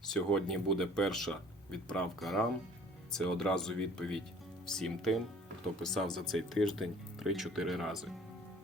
Сьогодні буде перша відправка рам. Це одразу відповідь всім тим, хто писав за цей тиждень 3-4 рази.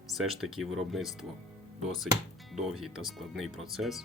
Все ж таки виробництво досить довгий та складний процес.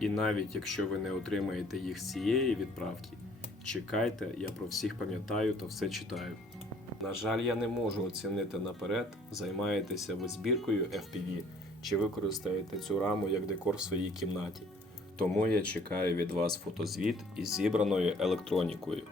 І навіть якщо ви не отримаєте їх з цієї відправки, чекайте, я про всіх пам'ятаю та все читаю. На жаль, я не можу оцінити наперед, займаєтеся ви збіркою FPV чи використаєте цю раму як декор в своїй кімнаті. Тому я чекаю від вас фотозвіт із зібраною електронікою.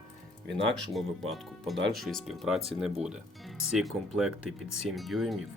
В інакшому випадку подальшої співпраці не буде. Всі комплекти під 7 дюймів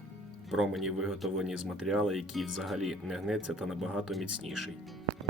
промені виготовлені з матеріалу, який взагалі не гнеться та набагато міцніший.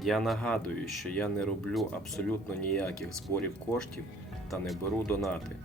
Я нагадую, що я не роблю абсолютно ніяких зборів коштів та не беру донати.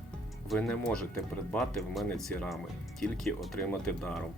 Ви не можете придбати в мене ці рами, тільки отримати даром.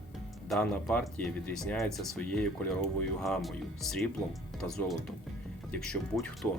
Дана партія відрізняється своєю кольоровою гамою, сріблом та золотом. Якщо будь-хто,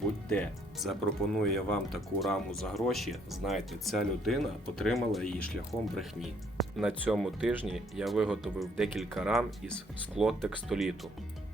будь-де запропонує вам таку раму за гроші, знайте, ця людина отримала її шляхом брехні. На цьому тижні я виготовив декілька рам із склотекстоліту.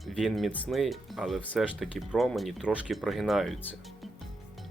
Він міцний, але все ж таки промені трошки прогинаються.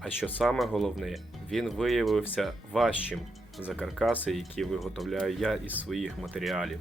А що саме головне, він виявився важчим за каркаси, які виготовляю я із своїх матеріалів.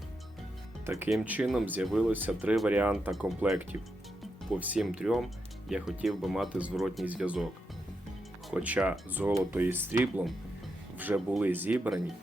Таким чином з'явилося три варіанти комплектів. По всім трьом я хотів би мати зворотній зв'язок. Хоча золото із сріблом вже були зібрані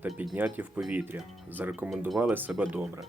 та підняті в повітря, зарекомендували себе добре.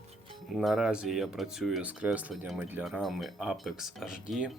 Наразі я працюю з кресленнями для рами Apex HD,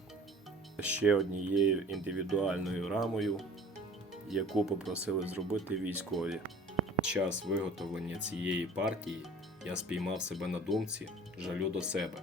ще однією індивідуальною рамою, яку попросили зробити військові. Час виготовлення цієї партії я спіймав себе на думці жалю до себе.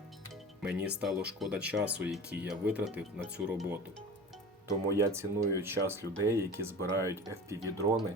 Мені стало шкода часу, який я витратив на цю роботу. Тому я ціную час людей, які збирають FPV-дрони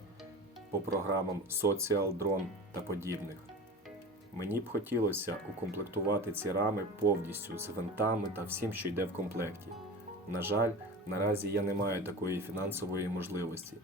по програмам Social Drone та подібних. Мені б хотілося укомплектувати ці рами повністю з винтами та всім, що йде в комплекті. На жаль, наразі я не маю такої фінансової можливості.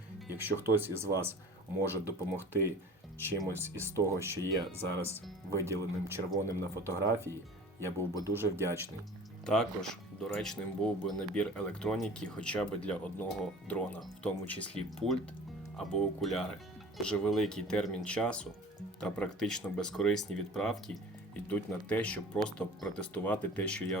Якщо хтось із вас може допомогти чимось із того, що є зараз виділеним червоним на фотографії, я був би дуже вдячний. Також доречним був би набір електроніки хоча б для одного дрона, в тому числі пульт або окуляри. Дуже великий термін часу та практично безкорисні відправки йдуть на те, щоб просто протестувати те, що я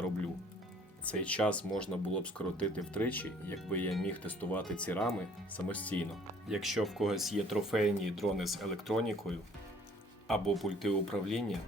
роблю. Цей час можна було б скоротити втричі, якби я міг тестувати ці рами самостійно. Якщо в когось є трофейні дрони з електронікою або пульти управління,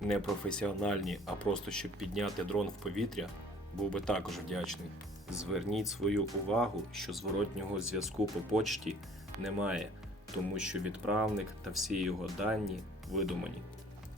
не професіональні, а просто щоб підняти дрон в повітря, був би також вдячний. Зверніть свою увагу, що зворотнього зв'язку по почті немає, тому що відправник та всі його дані видумані.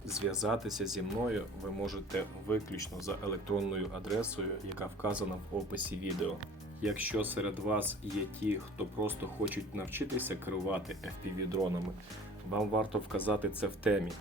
Зв'язатися зі мною ви можете виключно за електронною адресою, яка вказана в описі відео. Якщо серед вас є ті, хто просто хочуть навчитися керувати FPV-дронами, вам варто вказати це в темі.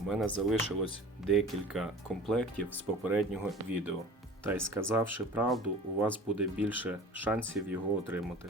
У мене залишилось декілька комплектів з попереднього відео. Та й сказавши правду, у вас буде більше шансів його отримати.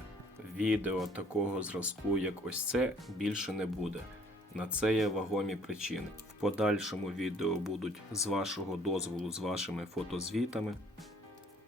Відео такого зразку, як ось це, більше не буде. На це є вагомі причини. Подальшому відео будуть з вашого дозволу з вашими фотозвітами,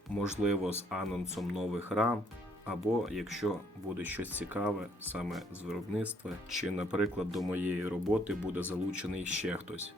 можливо, з анонсом нових рам, або якщо буде щось цікаве саме з виробництва, чи, наприклад, до моєї роботи буде залучений ще хтось.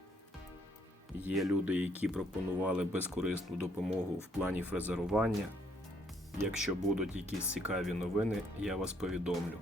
Є люди, які пропонували безкорисну допомогу в плані фрезерування. Якщо будуть якісь цікаві новини, я вас повідомлю.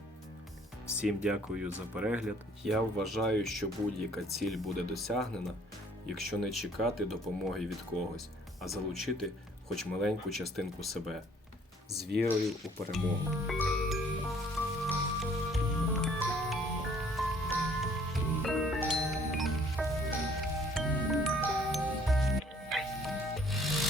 Всім дякую за перегляд. Я вважаю, що будь-яка ціль буде досягнена, якщо не чекати допомоги від когось, а залучити хоч маленьку частинку себе з вірою у перемогу.